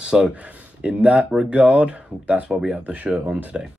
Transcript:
So, in that regard, that's why we have the shirt on today.